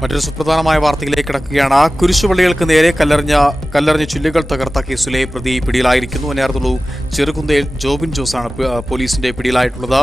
മറ്റൊരു സുപ്രധാനമായ വാർത്തയിലേക്ക് കിടക്കുകയാണ്. കുരിശുപള്ളികൾക്ക് നേരെ കല്ലെറിഞ്ഞ കല്ലെറിഞ്ഞ ചില്ലുകൾ തകർത്ത കേസിലെ പ്രതി പിടിയിലായിരിക്കുന്നു. അനാർത്തുള്ളൂ ചെറുകുന്തയിൽ ജോബിൻ ജോസാണ് പോലീസിന്റെ പിടിയിലായിട്ടുള്ളത്.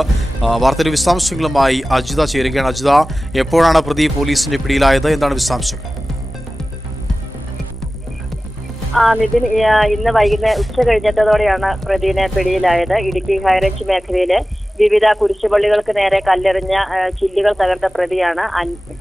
വാർത്തയുടെ വിശദാംശങ്ങളുമായി അജിത ചേരുകയാണ്. അജിത എപ്പോഴാണ് പ്രതി പോലീസിന്റെ പിടിയിലായത്? എന്താണ് വിശദാംശങ്ങൾ? നിതിൻ ഇന്ന് വൈകുന്നേരം ഉച്ച കഴിഞ്ഞിട്ടതോടെയാണ് പ്രതിനെ പിടിയിലായത്. ഇടുക്കി ഹൈറേഞ്ച് മേഖലയിലെ വിവിധ കുരിശുപള്ളികൾക്ക് നേരെ കല്ലെറിഞ്ഞ ചില്ലുകൾ തകർത്ത പ്രതിയാണ്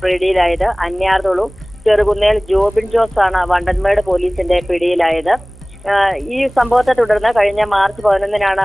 പിടിയിലായത്. അന്യാർതൊളു ചെറുകുന്നേൽ ജോബിൻ ജോസ് ആണ് വണ്ടന്മേട് പോലീസിന്റെ പിടിയിലായത്. ഈ സംഭവത്തെ തുടർന്ന് കഴിഞ്ഞ മാർച്ച് പതിനൊന്നിനാണ്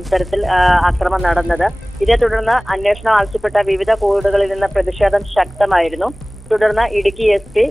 ഇത്തരത്തിൽ അക്രമം നടന്നത്. ഇതേ തുടർന്ന് അന്വേഷണം ആവശ്യപ്പെട്ട വിവിധ കോഡുകളിൽ നിന്ന് പ്രതിഷേധം ശക്തമായിരുന്നു. തുടർന്ന് Idukki S P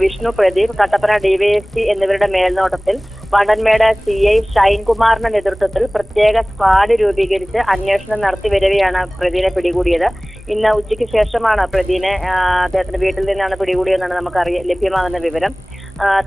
Vishnu Pradeep Kattappana DySP എന്നിവരുടെ മേൽനോട്ടത്തിൽ വണ്ടൻമേട് സി ഐ ഷൈൻകുമാറിന്റെ നേതൃത്വത്തിൽ പ്രത്യേക സ്ക്വാഡ് രൂപീകരിച്ച് അന്വേഷണം നടത്തി വരവെയാണ് പ്രതിനെ പിടികൂടിയത്. ഇന്ന് ഉച്ചയ്ക്ക് ശേഷമാണ് പ്രതിനെ അദ്ദേഹത്തിന്റെ വീട്ടിൽ നിന്നാണ് പിടികൂടിയതെന്നാണ് നമുക്ക് അറിയ ലഭ്യമാകുന്ന വിവരം.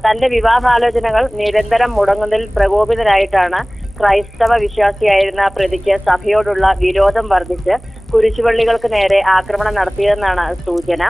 തന്റെ വിവാഹാലോചനകൾ നിരന്തരം മുടങ്ങുന്നതിൽ പ്രകോപിതരായിട്ടാണ് ക്രൈസ്തവ വിശ്വാസിയായിരുന്ന പ്രതിക്ക് സഭയോടുള്ള വിരോധം വർദ്ധിച്ച് കുരിശുപള്ളികൾക്ക് നേരെ ആക്രമണം നടത്തിയതെന്നാണ് സൂചന.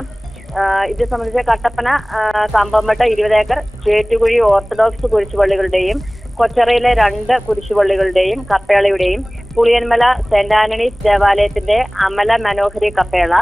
ഇത് സംബന്ധിച്ച് കട്ടപ്പന ആ, കമ്പമട്ട ഇരുപത് ഏക്കർ ചേറ്റുകുഴി ഓർത്തഡോക്സ് കുരിശുപള്ളികളുടെയും കൊച്ചറയിലെ രണ്ട് കുരിശുപള്ളികളുടെയും കപ്പേളയുടെയും പുളിയന്മല സെന്റ് ആന്റണീസ് ദേവാലയത്തിന്റെ അമല മനോഹരി കപ്പേള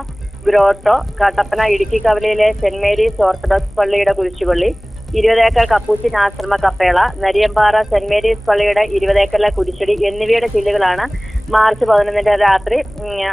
ഗ്രോട്ടോ കട്ടപ്പന ഇടുക്കി കവലയിലെ സെന്റ് മേരീസ് ഓർത്തഡോക്സ് പള്ളിയുടെ കുരിശുപള്ളി ഇരുപത് ഏക്കർ കപ്പൂച്ചിൻ ആശ്രമ കപ്പേള നരിയമ്പാറ സെന്റ് മേരീസ് പള്ളിയുടെ ഇരുപത് ഏക്കറിലെ കുരിശടി എന്നിവയുടെ ചില്ലുകളാണ് മാർച്ച് പതിനൊന്നിന്റെ രാത്രി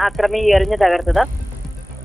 അക്രമി എറിഞ്ഞു തകർത്തത്.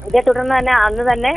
ഇതേ തുടർന്ന് തന്നെ അന്ന് തന്നെ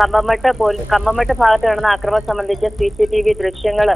കമ്പമട്ട് കമ്പമട്ട് ഭാഗത്ത് നടന്ന ആക്രമണം സംബന്ധിച്ച സി സി ടി വി ദൃശ്യങ്ങൾ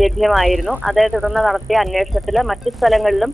ലഭ്യമായിരുന്നു. അതേ തുടർന്ന് നടത്തിയ അന്വേഷണത്തിൽ മറ്റു സ്ഥലങ്ങളിലും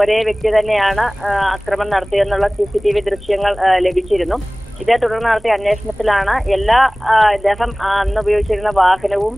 ഒരേ വ്യക്തി തന്നെയാണ് അക്രമം നടത്തിയെന്നുള്ള സി സി ടി വി ദൃശ്യങ്ങൾ ലഭിച്ചിരുന്നു. ഇതേ തുടർന്ന് നടത്തിയ അന്വേഷണത്തിലാണ് എല്ലാ ദഹം ഇദ്ദേഹം അന്ന് ഉപയോഗിച്ചിരുന്ന വാഹനവും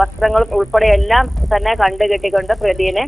വസ്ത്രങ്ങളും ഉൾപ്പെടെ എല്ലാം തന്നെ കണ്ടുകെട്ടിക്കൊണ്ട് പ്രതിയെ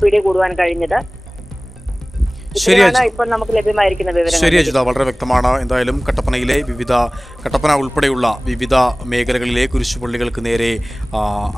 പിടികൂടുവാൻ കഴിഞ്ഞത്. ശരി, ഇപ്പോൾ നമുക്ക് ലഭ്യമായിരിക്കുന്ന ശരി അജിത വളരെ വ്യക്തമാണ്. എന്തായാലും കട്ടപ്പനയിലെ വിവിധ കട്ടപ്പന ഉൾപ്പെടെയുള്ള വിവിധ മേഖലകളിലെ കുരിശുപള്ളികൾക്ക് നേരെ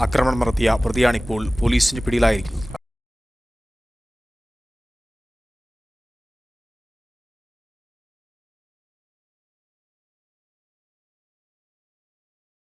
ആക്രമണം നടത്തിയ പ്രതിയാണിപ്പോൾ പോലീസിന്റെ പിടിയിലായിരിക്കുന്നത്.